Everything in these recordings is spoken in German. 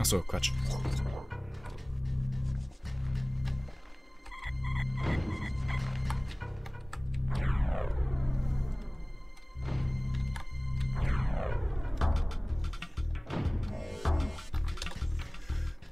Achso, Quatsch.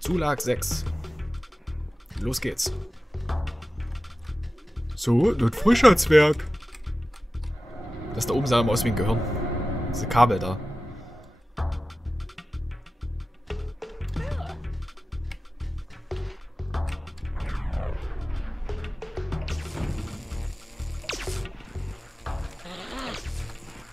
Zulag 6. Los geht's. So, das Frischheitswerk. Das da oben sah immer aus wie ein Gehirn. Diese Kabel da.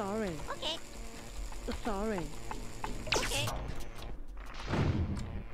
Sorry. Okay. Sorry. Okay.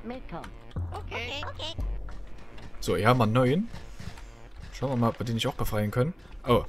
Mitkommen. Okay. Okay. So, hier haben wir einen neuen. Schauen wir mal, ob wir den nicht auch befreien können. Oh.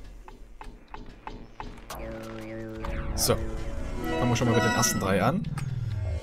So. Fangen wir schon mal mit den ersten drei an.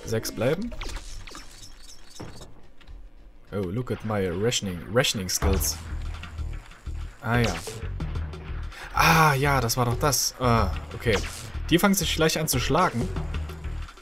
Sechs bleiben. Oh, look at my rationing, rationing skills. Ah, ja. Ah, ja, das war doch das. Ah, okay. Die fangen sich gleich an zu schlagen,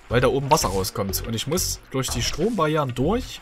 weil da oben Wasser rauskommt. Und ich muss durch die Strombarrieren durch,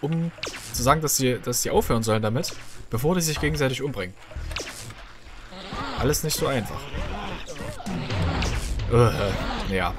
um zu sagen, dass sie, dass sie aufhören sollen damit, bevor die sich gegenseitig umbringen. Alles nicht so einfach. Uh, ja.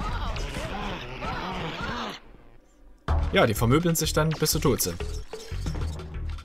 Ja, die vermöbeln sich dann, bis sie tot sind.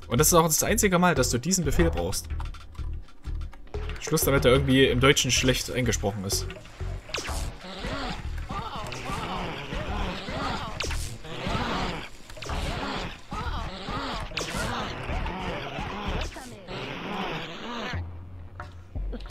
Und das ist auch das einzige Mal, dass du diesen Befehl brauchst. Schluss damit er irgendwie im Deutschen schlecht eingesprochen ist.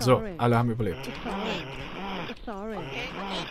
So, Sorry. alle haben überlebt.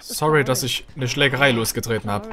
Sorry. Dass ich eine Schlägerei losgetreten habe.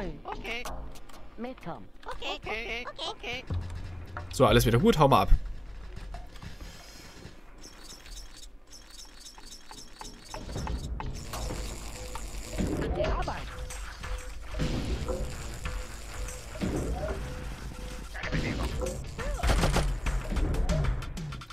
So, alles wieder gut, hau mal ab.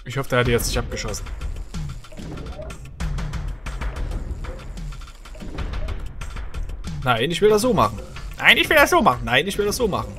Ich hoffe, der hat die jetzt nicht abgeschossen. Nein, ich will das so machen. Nein, ich will das so machen. Nein, ich will das so machen.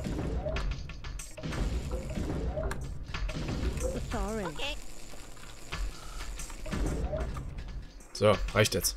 So, reicht jetzt.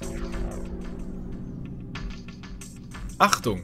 Achtung!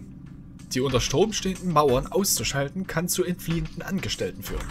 Die unter Strom stehenden Mauern auszuschalten, kann zu entfliehenden Angestellten führen.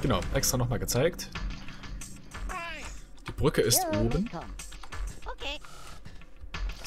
Genau, extra nochmal gezeigt. Die Brücke ist oben.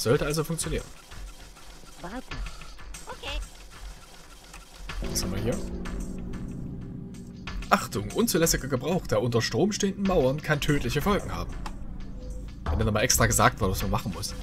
Sollte also funktionieren. Okay. Was haben wir hier? Achtung, unzulässiger Gebrauch der unter Strom stehenden Mauern kann tödliche Folgen haben. Wenn dann nochmal extra gesagt wird, was man machen muss.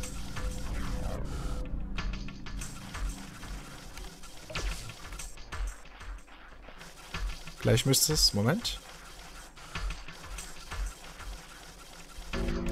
Gleich müsste es. Moment.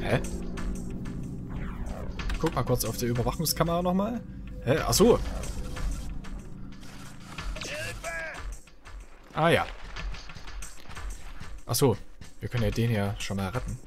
Hä? Guck mal kurz auf die Überwachungskamera nochmal. Hä? Achso. Ah ja. Achso. Wir können ja den hier schon mal retten.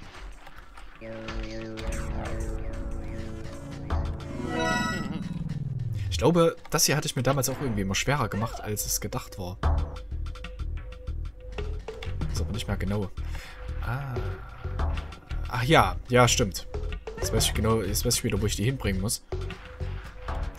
Ich glaube, das hier hatte ich mir damals auch irgendwie immer schwerer gemacht, als es gedacht war. Ist aber nicht mehr genau. Ah. Ach ja, ja, stimmt. Jetzt weiß ich genau, jetzt weiß ich wieder, wo ich die hinbringen muss.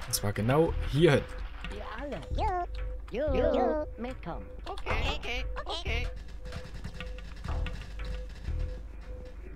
Und zwar genau hier hin. Die alle. Jo. Jo. Mitkommen. Okay. Okay. Okay.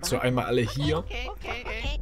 So einmal alle hier Okay. Okay. Okay.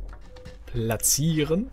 platzieren.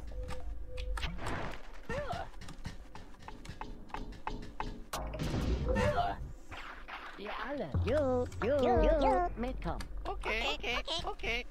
Die alle. Jo. Jo. Jo. Mitkommen. Okay. Okay. Okay.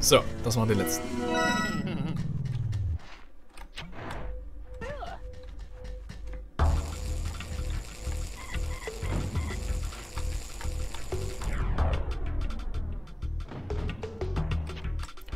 So, das waren die letzten.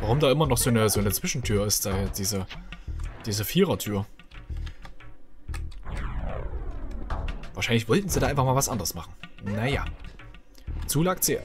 Warum da immer noch so eine, so eine Zwischentür ist, da diese, diese Vierertür. Wahrscheinlich wollten sie da einfach mal was anderes machen. Naja. Zulag zählen.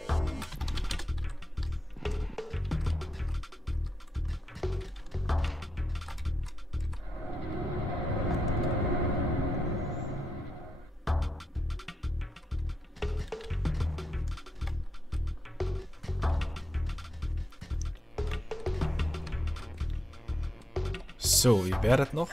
So, ihr werdet noch.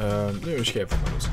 Ähm, nö, ich gehe einfach mal los.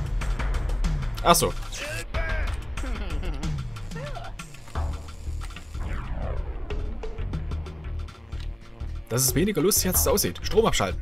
Achso. Das ist weniger lustig, als es aussieht. Strom abschalten.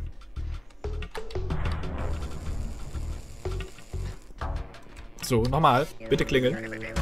So, nochmal. Bitte klingeln.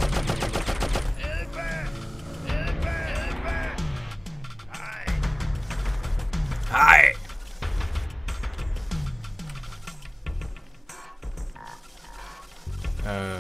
Äh.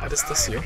Was ist das hier?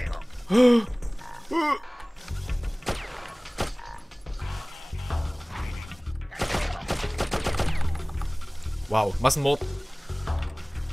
Wow, Massenmord.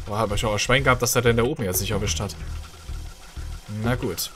Boah, hab ich auch ein Schwein gehabt, dass er denn da oben jetzt nicht erwischt hat. Na gut.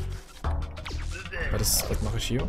Was, was mache ich hier?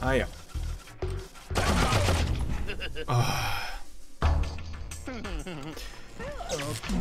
Ah ja.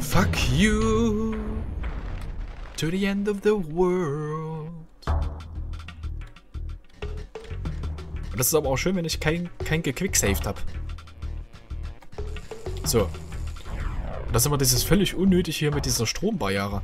Fuck you to the end of the world. Das ist aber auch schön, wenn ich kein, kein gequicksaved habe. So. Und das ist immer dieses völlig unnötig hier mit dieser Strombarriere.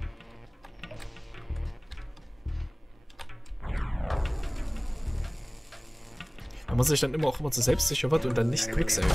Wenn man sich dann immer auch immer zu selbstsicher wird und dann nicht quicksaved.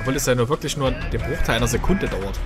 Obwohl es ja nur wirklich nur den Bruchteil einer Sekunde dauert.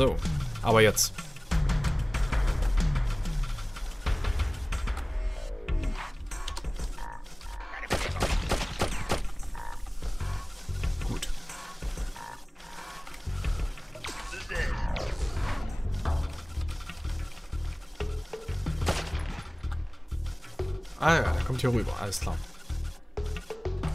So. Aber jetzt. Gut. Ah ja, der kommt hier rüber. Alles klar.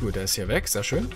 Gut, der ist hier weg. Sehr schön.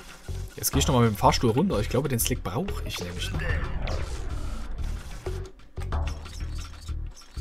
Jetzt gehe ich nochmal mit dem Fahrstuhl runter. Ich glaube, den Slick brauche ich nämlich noch.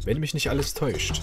Wenn mich nicht alles täuscht.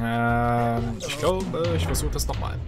Ähm, ich glaube, ich versuche das nochmal.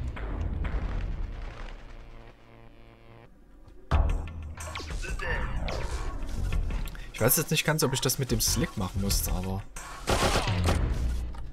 Weiß jetzt nicht ganz, ob ich das mit dem Slick machen muss, aber...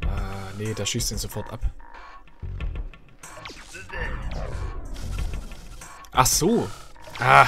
Äh, nee, der schießt ihn sofort ab. Ach so. Ah.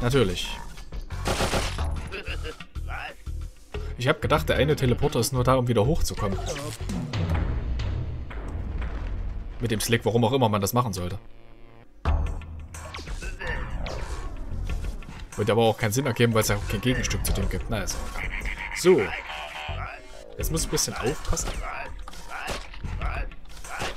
Natürlich. Ich habe gedacht, der eine Teleporter ist nur da, um wieder hochzukommen. Mit dem Slick, warum auch immer man das machen sollte. Würde aber auch keinen Sinn ergeben, weil es ja auch kein Gegenstück zu dem gibt. Na, ist egal. So. Jetzt muss ich ein bisschen aufpassen.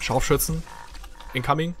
Scharfschützen. Incoming.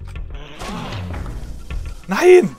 Nein!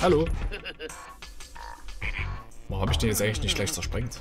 Hallo. Warum habe ich den jetzt eigentlich nicht gleich zersprengt?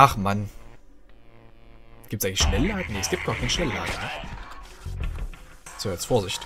Ach Mann. Gibt es eigentlich Schnellladen? Nee, es gibt noch keinen Schnellladen. Ne? So, jetzt Vorsicht.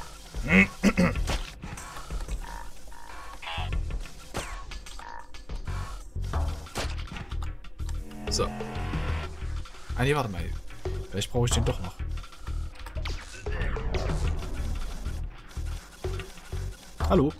So. Ah nee, warte mal. Vielleicht brauche ich den doch noch. Hallo.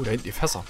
Oh, da hinten die Fässer.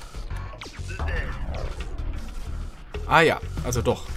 Ah ja, also doch.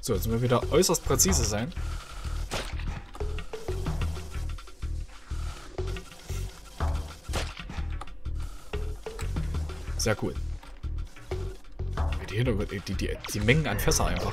So, jetzt müssen wir wieder äußerst präzise sein. Sehr cool. Die, die, die, die Mengen an Fässer einfach.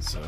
So.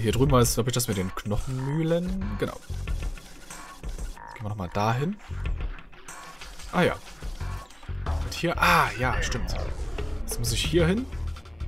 Hier- drüben war es, glaube ich, das mit den Knochenmühlen. Genau. Gehen wir nochmal dahin. Ah ja. Und hier, ah ja, stimmt. Jetzt muss ich hier hin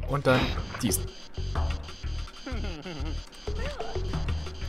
und dann diesen.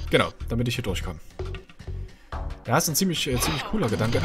Genau, damit ich hier durchkomme. Ja, ist ein ziemlich, äh, ziemlich cooler Gedanke.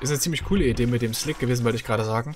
Ist eine ziemlich coole Idee mit dem Slick gewesen, wollte ich gerade sagen.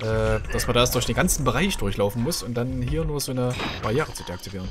Äh, dass man da erst durch den ganzen Bereich durchlaufen muss und dann hier nur so eine Barriere zu deaktivieren.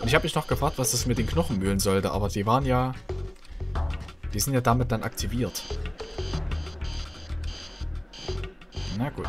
Und ich habe mich noch gefragt, was das mit den Knochenmühlen sollte, aber die waren ja... Die sind ja damit dann aktiviert. Na gut.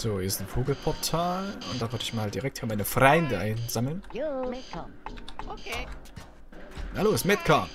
So, hier ist ein Vogelportal. Und da würde ich mal direkt hier meine Freunde einsammeln. Okay, Hallo, ist Metka.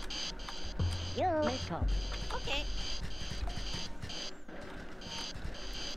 Okay.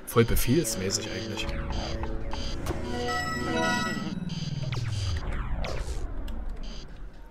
Voll befehlsmäßig eigentlich.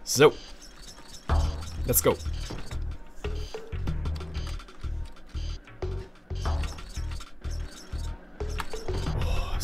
So. Let's go.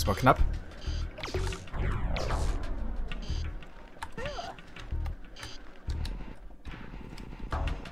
Das war knapp.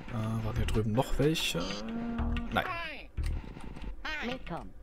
Äh, waren hier drüben noch welche? Nein. Mitkommen.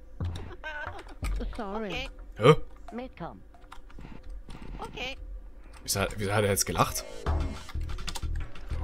Sorry. Okay, Hä? Mitkommen. okay. Wieso, hat- wieso hat er jetzt gelacht?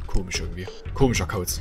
Komisch irgendwie. Komischer Kauz.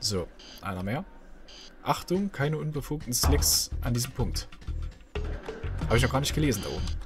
So, einer mehr. Achtung, keine unbefugten Slicks an diesem Punkt. Habe ich noch gar nicht gelesen da oben.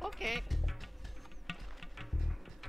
Okay,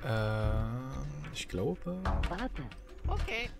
Ähm, ich glaube... Warte. okay.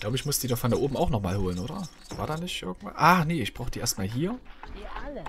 Ich glaube, ich muss die doch von da oben auch nochmal holen, oder? War da nicht irgendwas? Ah, nee, ich brauche die erstmal hier. Die alle.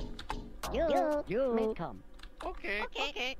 Jo, jo, mitkommen. Okay, okay.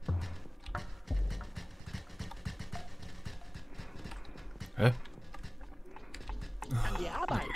Hä? An die Arbeit.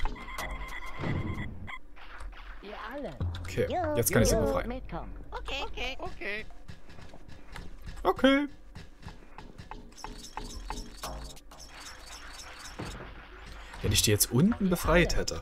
Die alle. Okay, jetzt kann ich sie befreien. Okay, okay, okay. Okay. Ich die jetzt unten befreit hätte,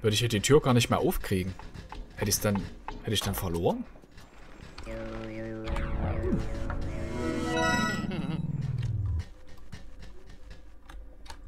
würde ich hier die Tür gar nicht mehr aufkriegen. Hätte ich dann, hätte ich dann verloren?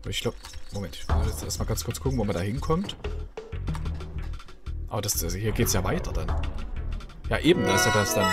Ich glaube, Moment, ich muss jetzt erstmal ganz kurz gucken, wo man da hinkommt. Aber das, also hier geht's ja weiter dann. Ja, eben, da ist ja das dann...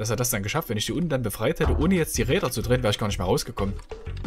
Dass er das dann geschafft. Wenn ich die unten dann befreit hätte, ohne jetzt die Räder zu drehen, wäre ich gar nicht mehr rausgekommen.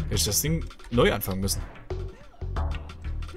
Hätte ich das Ding neu anfangen müssen.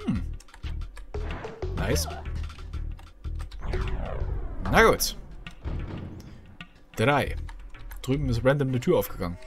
Hm. Nice. Na gut. Drei. Drüben ist random eine Tür aufgegangen.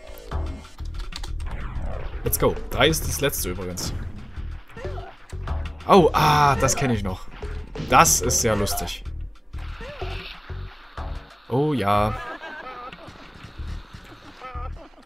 Let's go. Drei ist das letzte übrigens. Oh, ah, das kenne ich noch. Das ist sehr lustig. Oh ja.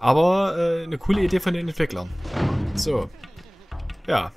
Aber äh, eine coole Idee von den Entwicklern. So. Ja.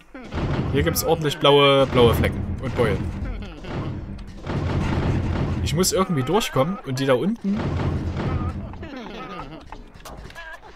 Hier gibt es ordentlich blaue, blaue Flecken und Beulen. Ich muss irgendwie durchkommen und die da unten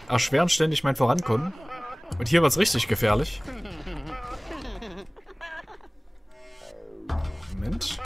erschweren ständig mein Vorankommen. Und hier wird es richtig gefährlich. Moment.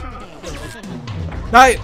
Nein!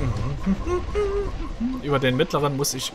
Über den mittleren muss ich...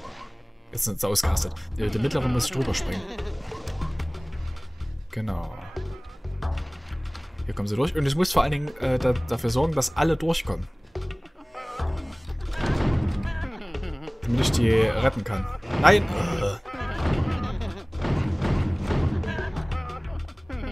Sind sie ausgerastet. Über den mittleren muss ich drüber springen. Genau. Hier kommen sie durch. Und ich muss vor allen Dingen äh, da, dafür sorgen, dass alle durchkommen. Damit ich die retten kann. Nein!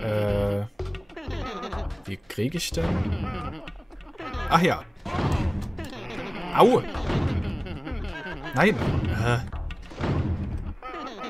Äh, wie kriege ich denn? Ach ja. Au! Nein! Äh.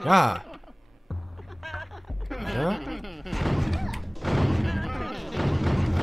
Ja. Warte.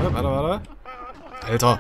Warte, warte, warte. Alter.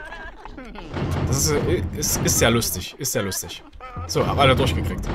Das ist, ist, ist sehr lustig. Ist sehr lustig. So, hab alle durchgekriegt.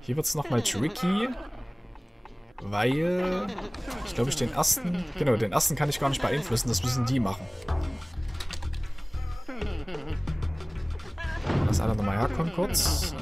Hier wird es nochmal tricky. Weil... Ich glaube, ich den ersten... Genau, den ersten kann ich gar nicht beeinflussen. Das müssen die machen. Lass alle nochmal herkommen kurz.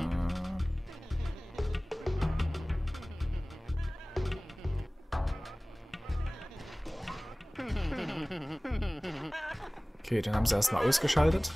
Okay, den haben sie erstmal ausgeschaltet.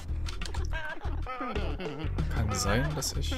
Kann sein, dass ich...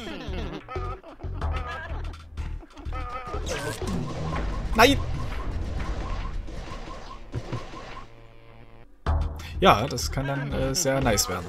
Nein! Ja, das kann dann äh, sehr nice werden.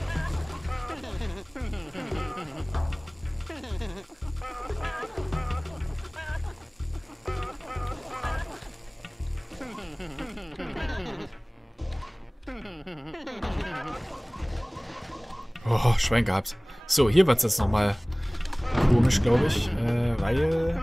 Schwein gehabt. So, hier wird es jetzt nochmal komisch, glaube ich. Äh, weil...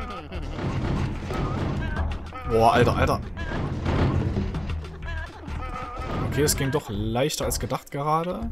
Boah, Alter, Alter. Okay, es ging doch leichter als gedacht gerade.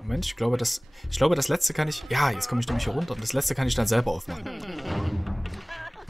Moment, ich glaube, das, ich glaube, das letzte kann ich... Ja, jetzt komme ich nämlich hier runter. Und das letzte kann ich dann selber aufmachen.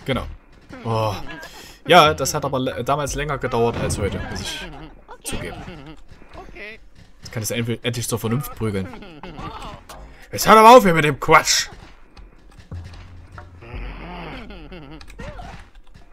Genau. Oh. Ja, das hat aber damals länger gedauert als heute, muss ich zugeben. Jetzt kann es endlich zur Vernunft prügeln. Jetzt hör doch auf hier mit dem Quatsch!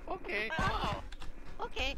Okay. Okay.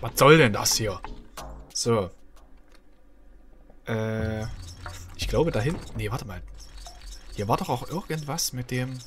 Was soll denn das hier? So. Äh. Ich glaube da hinten. Nee, warte mal. Hier war doch auch irgendwas mit dem.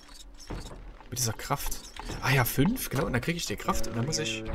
Mit dieser Kraft. Ah ja, 5, genau. Und dann kriege ich die Kraft und dann muss ich.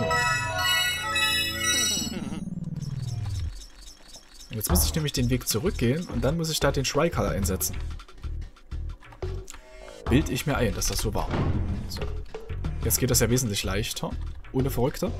Oh. Jetzt muss ich nämlich den Weg zurückgehen und dann muss ich da den Schweikaller einsetzen. Bild ich mir ein, dass das so war. So. Jetzt geht das ja wesentlich leichter. Ohne Verrückte.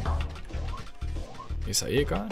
Ist ja eh egal.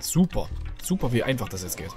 Super. Super, wie einfach das jetzt geht.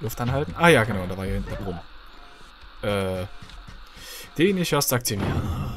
Luft anhalten. Ah ja, genau, da war hier hinten rum. Äh, den ich erst aktivieren.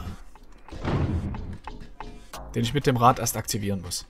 Den ich mit dem Rad erst aktivieren muss.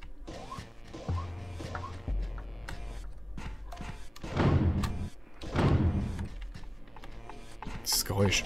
Dieses Geräusch.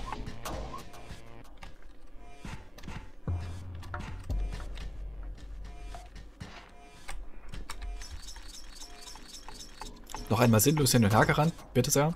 Noch einmal sinnlos hin und her gerannt. Bitte sehr.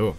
So.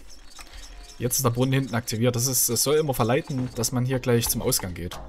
Jetzt ist der Brunnen hinten aktiviert. Das, ist, das soll immer verleiten, dass man hier gleich zum Ausgang geht.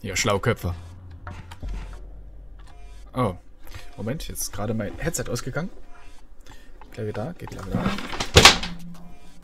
Hier, Schlauköpfe. Oh. Moment, jetzt ist gerade mein Headset ausgegangen. Gleich wieder, geht gleich wieder.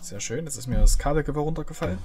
Sehr schön, jetzt ist mir das Kabelgewehr runtergefallen.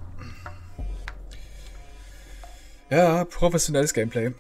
Ja, professionelles Gameplay.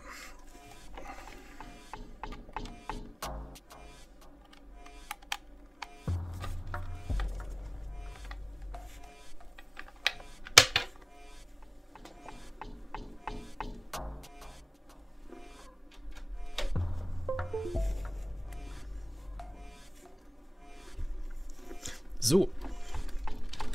So.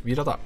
Wieder da.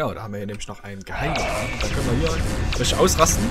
Genau, da haben wir hier nämlich noch einen Geheimraum. Da können wir hier richtig ausrasten.